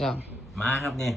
สองมาครับนี่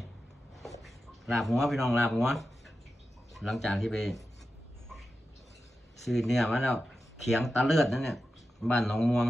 ลาบหัวพี่น้องลาบหัว หลังจากที่ไปซื้อเนื้อมาแล้วเขียงตะเลือดนั่นเนี่ยบ้านหนองม่วง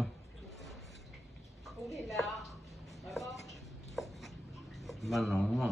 บ้านหนองม่วง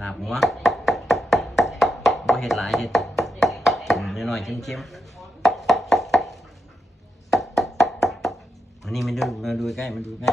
ลาบหัวบ่เห็ดหลายเห็ดน้ อยเข้มๆอันนี้มันดูมาดูใกล้มันดูใกล้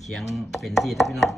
เขียงเป็นที่ท่านพี่น้อง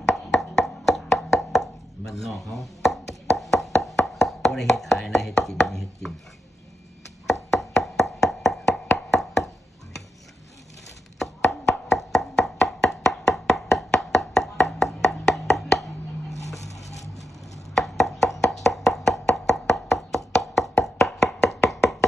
บ้านนอกเขาบ่ได้เห็ดขายนะเห็ดกินนี่เห็ดกิน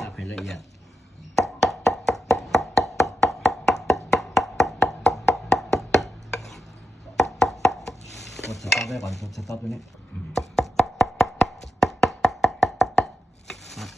สับให้ละเอียด อปได้ก่อนกดสต็อปไว้นี่อืมครับ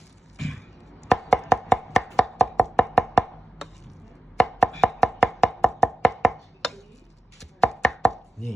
นี่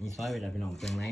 มีซอยไว้แล้วพี่น้องเพียงไหน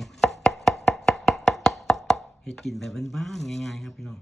เฮ็ดกินแบบบ้านๆง่ายๆครับพี่น้อง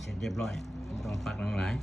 เสร็จเรียบร้อยไม่ต้องฟักหลังหลาย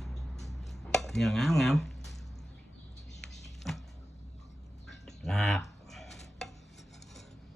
เนื้องามงามลาบ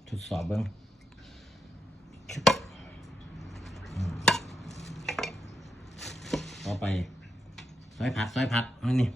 ทด สอบเบิ้งชึบอืมต่อไปซอยผักซอยผักอันนี้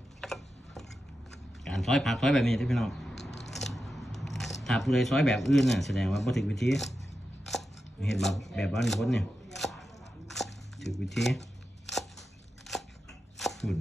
การซอยผักซอยแบบนี้ที่พี่น้องถ้าผู้ใดซอยแบบอื่นน่ะแสดงว่าบ่ถึงวิธีเห็นแบบแบบว่านี่คนเนี่ยถือวิธีหุ่น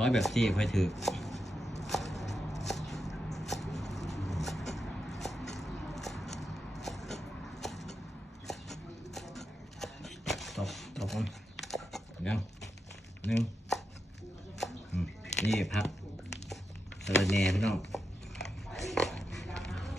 ต้อยแบบที่ค่อยถือตบตบกันยังหนึ่งนี่พักสะระแหน่พี่น้อง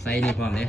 ใส่นี่พร้อมเลย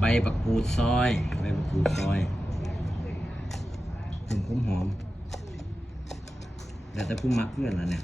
ใบบักกูดซอย ใบบักกูดซอยถึงคุ้มหอม แต่แต่ผู้มักเพื่อนและเนี่ย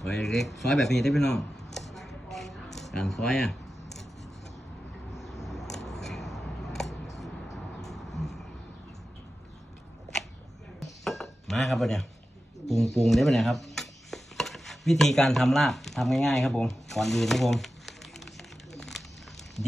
ซอยเล็กซอยแบบนี้ได้พี่น้องการซอยอะมาครับปะเนี่ยปรุงปรุงได้ปะเนี่ยครับ วิธีการทำลาบทำง่ายๆครับผมก่อนอื่นครับผม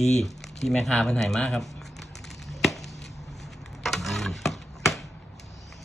ดีที่แม่ค้าเพิ่นให้มากครับ ดี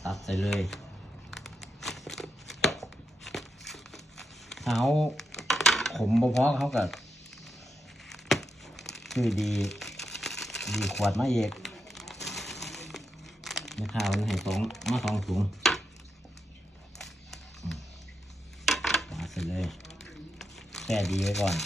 ตัดใส่เลยถ้าเขาขมบ่พอเขาก็คือดี ดีขวดมาเอกแม่ค้าเพิ่นให้สองมาสองถุงปาดเสร็จเลยแช่ดีไว้ก่อน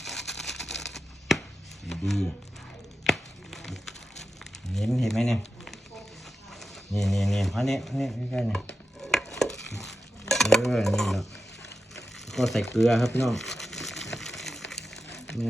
ดี เห็นเห็นไหมเนี่ย นี่นี่นี่อันนี้อันนี้ใกล้ๆนี่เออนี่แหละก็ใส่เกลือครับพี่น้องนี่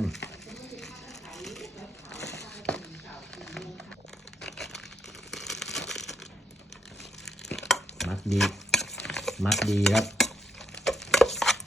มัดดี มัดดีครับ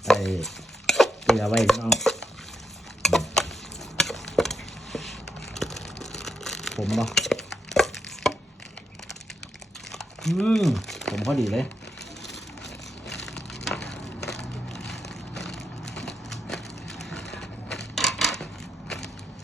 ใส่เกลือไว้พี่น้องอืมผมบ่ อืมผมพอดีเลย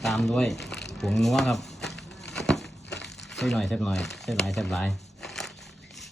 ตามด้วยผงนัวครับใส่หน่อยใส่หน่อยใส่หลายใส่หลาย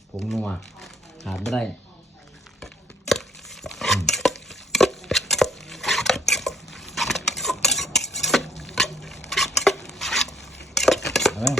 ผงนัวขาดไม่ได้เอ้ย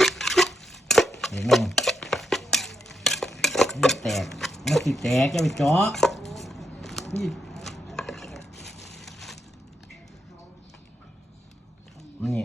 เห็นไหมนี่แตก มันติดแตกจะไปเจาะนี่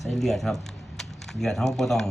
ใส่เลือดครับ เลือดเขาบ่ต้อง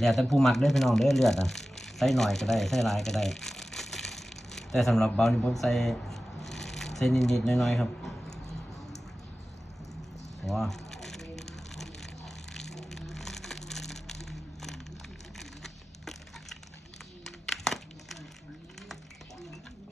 แล้วแต่ผู้มักเด้พี่น้องเด้เลือดอะใส่หน่อยก็ได้ใส่ลายก็ได้ แต่สำหรับเบานี่ผมใส่ใส่นิดๆน้อยๆครับ ว้า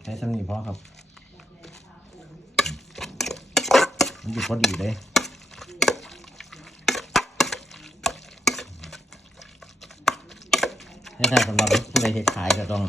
ใช้สำนีพอครับ มันอยู่พอดีเลยถ้าสำหรับผู้ใดเฮ็ดขายก็ต้อง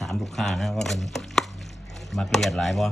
ถามลูกค้านะว่าเป็นมาเกลียดหลายบ่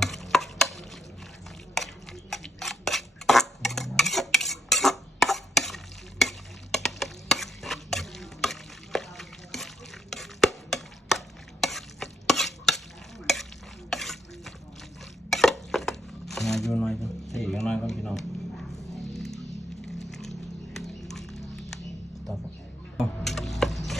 งานอยู่น้อยก็เสียอย่างน้อยก็พี่น้องต่อไป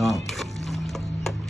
น้อง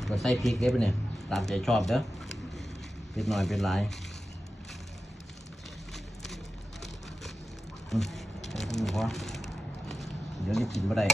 ก็ใส่พริกได้ปะเนี่ย ตามใจชอบเด้อเป็นหน่อยเป็นหลายอืมพอเดี๋ยวนี้กินไม่ได้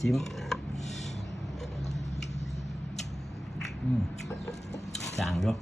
ซิมจางอยู่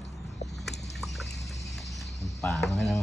น้ำป่ามาให้เรา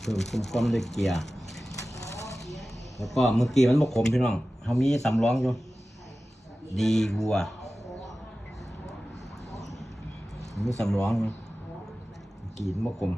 เพิ่มคุ้มความด้วยเกียร์ แล้วก็เมื่อกี้มันบกขมพี่น้องเขามีสำร้องอยู่ ดีวัวมีสำร้องอยู่เมื่อกี้มันบกขม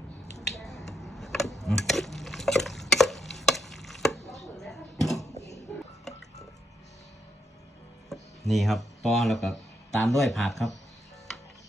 นี่ครับปอแล้วก็ตามด้วยผักครับ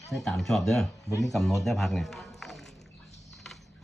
ให้ตามชอบเด้อบนนี้กำหนดได้ผักเนี่ย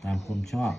ตามคนชอบ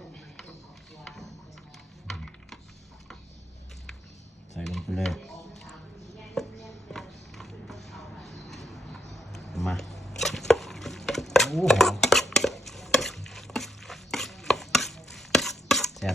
ใส่ลงไปเลย มาโอ้หอ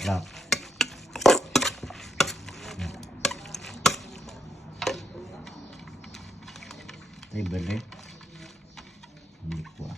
มแซ่บได้เบิดเลยดีกว่า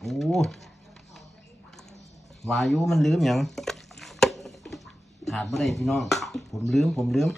โอ้วายุมันลืมหยังขาดไม่ได้พี่น้อง ผมลืมผมลืม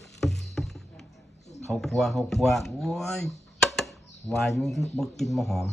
เขาครัวเขาครัวโอ้ยวายุคือบกินมาหอม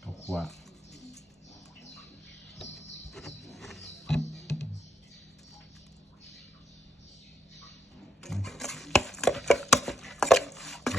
เขาครัว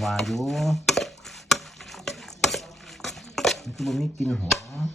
วายุมันคือบ่มีกลินหอม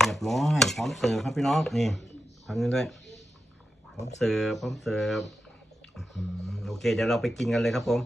เรียบร้อยพร้อมเสิร์ฟครับพี่น้องนี่ทำกันด้วยพร้อมเสิร์ฟพร้อมเสิร์ฟโอเค เดี๋ยวเราไปกินกันเลยครับผม